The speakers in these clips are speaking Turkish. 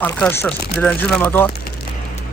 Arkadaşlar dilenci Mehmet Doğan.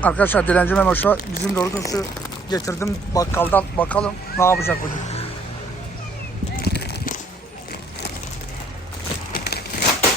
Arkadaşlar dilenci Mehmet şu bizim Doritos'u getirdim bakkaldan bakalım ne yapacak bugün.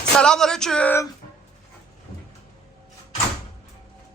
Selamünaleyküm.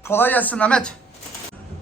Kolay gelsin Mehmet.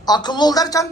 Akıllı ol derken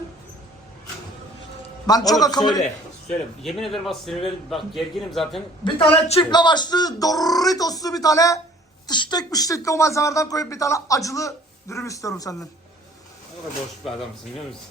ben çok Oğlum akıllı. söyle, söyle. Yemin ederim bak sinirlerim, bak gerginim zaten. Bir tane çift lavaşlı Doritos'lu bir tane tıştek mıştekli o malzemelerden koyup bir tane acılı dürüm istiyorum senden. Ne kadar boş bir adamsın biliyor musun?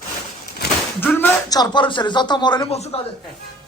Gülme çarparım seni zaten moralim bozuk hadi.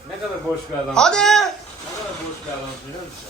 Ne kadar boş bir adamsın. Hadi. Ne kadar boş bir adamsın biliyor musun?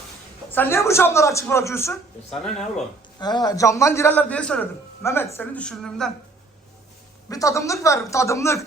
Sen niye bu camları açık bırakıyorsun? E sana ne oğlum? He, camdan girerler diye söyledim. Mehmet seni düşündüğümden. Bir tadımlık ver tadımlık.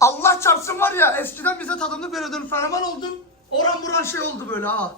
Allah çarpsın var ya eskiden bize tadımlık veriyordun fenomen oldun. Oran buran şey oldu böyle ha.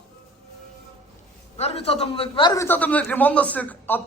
Ver bir tadımlık ver bir tadımlık limonla sık. At.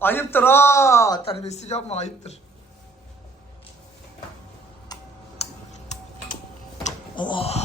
Ayıptır ha. Terbiyesizlik yapma ayıptır. Oh.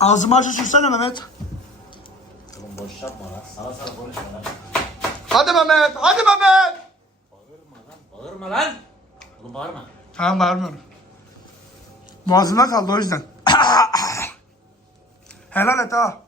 Ağzıma acı sürsene Mehmet. Oğlum boş yapma lan. Sana sana konuşma lan. Hadi Mehmet, hadi Mehmet. Bağırma lan. Bağırma lan. Oğlum bağırma. Tamam bağırmıyorum. Boğazımda kaldı o yüzden. Helal et ha.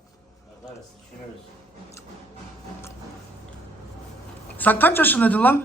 Sen kaç yaşındaydın lan?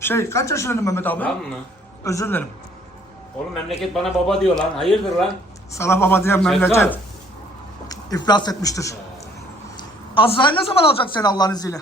Şey kaç yaşındaydın Mehmet abi? Lan mı? Özür dilerim. Oğlum memleket bana baba diyor lan. Hayırdır lan? Sana baba diyen memleket Şefkat. iflas etmiştir. Azrail ne zaman alacak seni Allah'ın izniyle?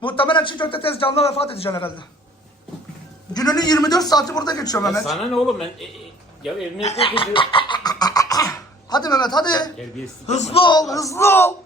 Muhtemelen çiğ köfte tezgahında vefat edeceksin herhalde. Gününün 24 saati burada geçiyor Ya Mehmet. sana ne oğlum ben? E, e, ya emniyete gidiyor. Hadi Mehmet hadi. Terbiyesizlik Hızlı ol, hızlı ol.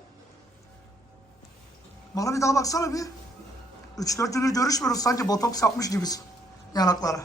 Bana bir daha baksana bir. 3-4 gündür görüşmüyoruz sanki botoks yapmış gibisin. Yanaklara.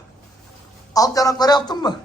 Alt yanakları yaptın mı?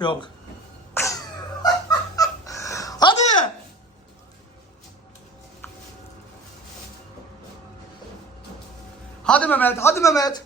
Yok. Hadi. Hadi Mehmet, hadi Mehmet.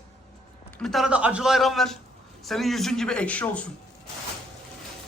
Bir tane de acılı ayran ver. Senin yüzün gibi ekşi olsun.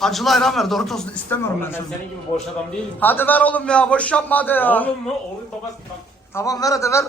Acılı ayran ver, Doritos istemiyorum ben ben seni. senin gibi boş adam değilim. Hadi ver oğlum ya boş yapma hadi ya. Oğlum mu? Oğlum babası bak. Tamam ver hadi ver.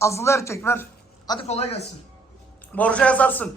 Azılı erkek ver. Hadi kolay gelsin. Borca yazarsın.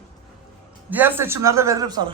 Diğer seçimlerde veririm sana.